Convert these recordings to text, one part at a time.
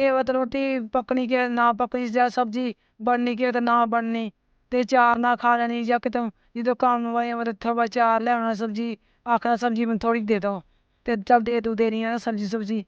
ਕਿ ਵਤ ਰੋਟੀ ਪੱਕਣੀ ਕਿ ਨਾ ਪੱਕਣੀ, ਜਾਂ ਸਬਜ਼ੀ ਬਣਨੀ ਕਿ ਤੇ ਨਾ ਬਣਨੀ ਤੇ ਚਾਰ ਨਾ ਖਾ ਲੈਣੀ, ਜਾਂ ਕਿਤੇ ਜਦੋਂ ਕੰਮ ਵਾਏ ਮਤਲਬ ਥੋੜਾ ਚਾਰ ਲਿਆਉਣਾ ਸਬਜ਼ੀ, ਆਖਣਾ ਸਬਜ਼ੀ ਮੈਨੂੰ ਥੋੜੀ ਦੇ ਦਿਓ ਤੇ ਚੱਲ ਦੇ ਦੂ ਦੇਣੀ ਆ ਸਬਜ਼ੀ, ਸੁਬਜ਼ੀ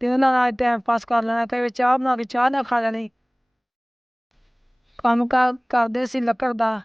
ਤੇ ਉਹਨਾਂ ਨਾਲ ਟਾਈਮ ਪਾਸ ਕਰ ਲੈਣਾ, ਕਈ ਵਾਰ ਚਾਹ ਬਣਾ ਕੇ ਚਾਹ ਨਾਲ ਖਾ ਲੈਣੀ। ਕੰਮ ਕਾਰ ਕਰਦੇ ਸੀ ਲੱਕੜ ਦਾ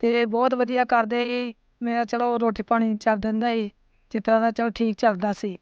ਤੇ ਬਹੁਤ ਵਧੀਆ ਕਰਦੇ ਸੀ ਮੇਰਾ ਚਲੋ ਰੋਟੀ ਪਾਣੀ ਚੱਲ ਜਾਂਦਾ ਸੀ ਜਿਸ ਤਰ੍ਹਾਂ ਦਾ ਚਲੋ ਠੀਕ ਚੱਲਦਾ ਸੀ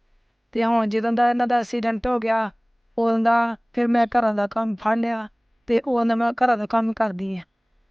ਤੇ ਹੁਣ ਜਦੋਂ ਦਾ ਇਹਨਾਂ ਦਾ ਐਕਸੀਡੈਂਟ ਹੋ ਗਿਆ ਉਦੋਂ ਦਾ ਫਿਰ ਮੈਂ ਘਰਾਂ ਦਾ ਕੰਮ ਫੜ ਲਿਆ ਤੇ ਉਦੋਂ ਦਾ ਮੈਂ ਘਰਾਂ ਦਾ ਕੰਮ ਕਰਦੀ ਹਾਂ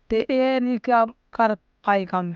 ਤੇ ਇਹ ਨਹੀਂ ਕਿ ਆ ਕਰ ਪਾਈ ਕੰਮ,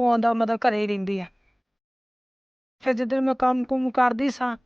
ਉਹ ਦਾ ਮਤਲਬ ਘਰੇ ਹੀ ਰਹਿੰਦੀ ਆ। ਫਿਰ ਜਦੋਂ ਮੈਂ ਕੰਮ ਕੁਮ ਕਰਦੀ ਸਾਂ,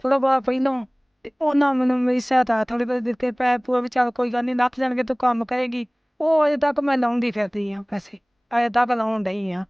ਥੋੜ੍ਹਾ ਬਹੁਤਾ ਪਹਿਲੋਂ ਤੇ ਉਹਨਾਂ ਮੈਨੂੰ ਮੇਰੀ ਸਹਾਇਤਾ ਥੋੜੀ ਬਹੁਤੀ ਦਿੱਤੇ ਪੈਸੇ ਪੂਆ ਵੀ ਚੱਲ ਕੋਈ ਗੱਲ ਨਹੀਂ ਲੱਥ ਜਾਣਗੇ ਤੂੰ ਕੰਮ ਕਰੇਗੀ। ਉਹ ਅਜੇ ਤੱਕ ਮੈਂ ਲਾਉਂਦੀ ਫਿਰਦੀ ਆ ਪੈਸੇ, ਅਜੇ ਤੱਕ ਲਾਉਣ ਡਈ ਆ।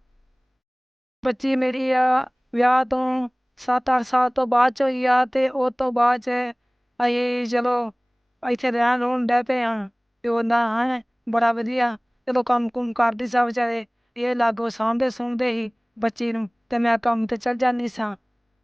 ਬੱਚੀ ਮੇਰੀ ਆ ਵਿਆਹ ਤੋਂ 7-8 ਸਾਲ ਤੋਂ ਬਾਅਦ ਚ ਹੋਈ ਆ ਤੇ ਉਹ ਤੋਂ ਬਾਅਦ ਚ ਅਸੀਂ ਚਲੋ ਇੱਥੇ ਰਹਿਣ ਰਹੁਣ ਡੈ ਪਏ ਆ ਤੇ ਉਹਨਾਂ ਹੈ, ਬੜਾ ਵਧੀਆ, ਚਲੋ ਕੰਮ ਕੁਮ ਕਰਦੀ ਸਾਂ ਵਿਚਾਰੇ, ਇਹ ਲਾਗੋ ਸਾਂਭਦੇ ਸੁਣਦੇ ਸੀ ਬੱਚੀ ਨੂੰ, ਤੇ ਮੈਂ ਕੰਮ ਤੇ ਚਲ ਜਾਂਦੀ ਸਾਂ,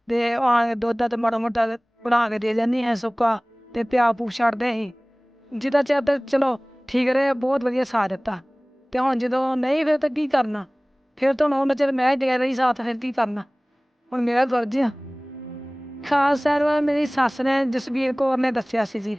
ਤੇ ਆ ਦੁੱਧ ਤੇ ਮਾੜਾ ਮੋਟਾ ਬਣਾ ਕੇ ਦੇ ਜਾਂਦੀ ਹਾਂ ਸੁੱਕਾ, ਤੇ ਪਿਆ ਪੂ ਛੱਡਦੇ ਸੀ, ਜਿਹਦਾ ਚਿਰ ਤੇ ਚਲੋ ਠੀਕ ਰਹੇ, ਬਹੁਤ ਵਧੀਆ ਸਾਥ ਦਿੱਤਾ, ਤੇ ਹੁਣ ਜਦੋਂ ਨਹੀਂ ਫਿਰ ਤਾਂ ਕੀ ਕਰਨਾ, ਫਿਰ ਤਾਂ ਉਹਨਾਂ ਚਿਰ ਮੈਂ ਦੇ ਰਹੀ ਸਾਥ, ਫਿਰ ਕੀ ਕਰਨਾ, ਹੁਣ ਮੇਰਾ ਫਰਜ਼ ਆ। ਖਾਸ ਸਰ ਮੇਰੀ ਸੱਸ ਨੇ ਜਸਬੀਰ ਕੌਰ ਨੇ ਦੱਸਿਆ ਸੀ ਜੀ।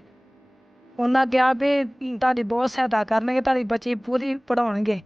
ਉਹਨਾਂ ਕਿਹਾ ਵੀ ਤੁਹਾਡੀ ਬਹੁਤ ਸਹਾਇਤਾ ਕਰਨਗੇ, ਤੁਹਾਡੀ ਬੱਚੀ ਪੂਰੀ ਪੜ੍ਹਾਉਣਗੇ।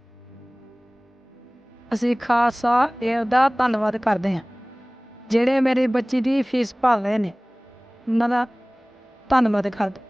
ਅਸੀਂ ਖਾਸਾ ਇਹਦਾ ਧੰਨਵਾਦ ਕਰਦੇ ਹਾਂ। ਜਿਹੜੇ ਮੇਰੀ ਬੱਚੀ ਦੀ ਫੀਸ ਭਰ ਰਹੇ ਨੇ, ਉਹਨਾਂ ਦਾ ਧੰਨਵਾਦ ਕਰਦੇ